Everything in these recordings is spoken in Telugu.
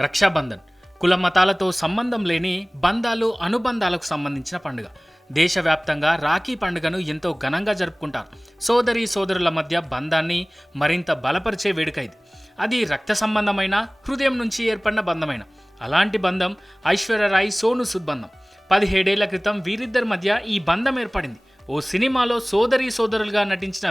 రక్షాబంధన్. కుల మతాలతో సంబంధం లేని బంధాలు అనుబంధాలకు సంబంధించిన పండుగ. దేశవ్యాప్తంగా రాఖీ పండుగను ఎంతో ఘనంగా జరుపుకుంటారు. సోదరి సోదరుల మధ్య బంధాన్ని మరింత బలపరిచే వేడుక ఇది. అది రక్త సంబంధమైన హృదయం నుంచి ఏర్పడిన బంధమైన. అలాంటి బంధం ఐశ్వర్యరాయ్ సోను సుద్ బంధం పదిహేడేళ్ళ క్రితం వీరిద్దరి మధ్య ఈ బంధం ఏర్పడింది. ఓ సినిమాలో సోదరి సోదరులుగా నటించిన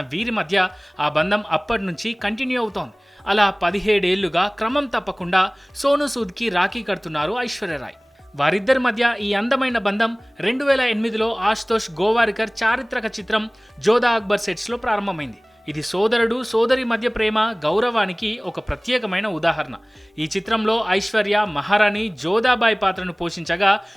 వీరి మధ్య ఆ బంధం అప్పటి నుంచి కంటిన్యూ అవుతోంది. అలా పదిహేడేళ్ళుగా క్రమం తప్పకుండా సోను సూద్కి రాఖీ కడుతున్నారు ఐశ్వర్యరాయ్. వారిద్దరి మధ్య ఈ అందమైన బంధం రెండు వేల ఎనిమిదిలో ఆశుతోష్ గోవారికర్ చారిత్రక చిత్రం జోధా అక్బర్ సెట్స్లో ప్రారంభమైంది. ఇది సోదరుడు సోదరి మధ్య ప్రేమ గౌరవానికి ఒక ప్రత్యేకమైన ఉదాహరణ. ఈ చిత్రంలో ఐశ్వర్య మహారాణి జోదాబాయి పాత్రను పోషించగా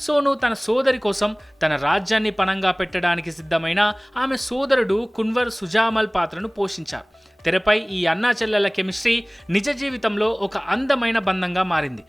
సోను తన సోదరి కోసం తన రాజ్యాన్ని పణంగా పెట్టడానికి సిద్ధమైన ఆమె సోదరుడు కున్వర్ సుజామల్ పాత్రను పోషించారు. తెరపై ఈ అన్నా చెల్లెల కెమిస్ట్రీ నిజ జీవితంలో ఒక అందమైన బంధంగా మారింది.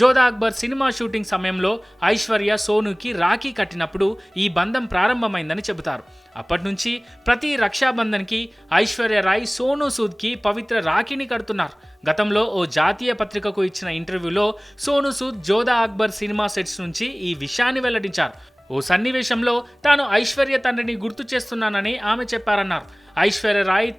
జోధా అక్బర్ సినిమా షూటింగ్ సమయంలో ఐశ్వర్య సోనుకి రాఖీ కట్టినప్పుడు ఈ బంధం ప్రారంభమైందని చెబుతారు. అప్పటి నుంచి ప్రతి రక్షాబంధన్కి ఐశ్వర్య రాయ్ సోను సూద్కి పవిత్ర రాఖీని కడుతున్నారు. గతంలో ఓ జాతీయ పత్రికకు ఇచ్చిన ఇంటర్వ్యూలో సోను సూద్ జోధా అక్బర్ సినిమా సెట్స్ నుంచి ఈ విషయాన్ని వెల్లడించారు. ఓ సన్నివేశంలో తాను ఐశ్వర్య తండ్రిని గుర్తు చేస్తున్నానని ఆమె చెప్పారన్నారు. ఐశ్వర్య రాయ్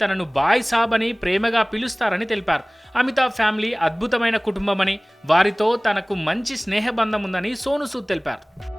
తనను బాయ్ సాబ్ అని ప్రేమగా పిలుస్తారని తెలిపారు. అమితాబ్ ఫ్యామిలీ అద్భుతమైన కుటుంబమని వారితో తనకు మంచి స్నేహబంధం ఉందని సోను సూద్ తెలిపారు.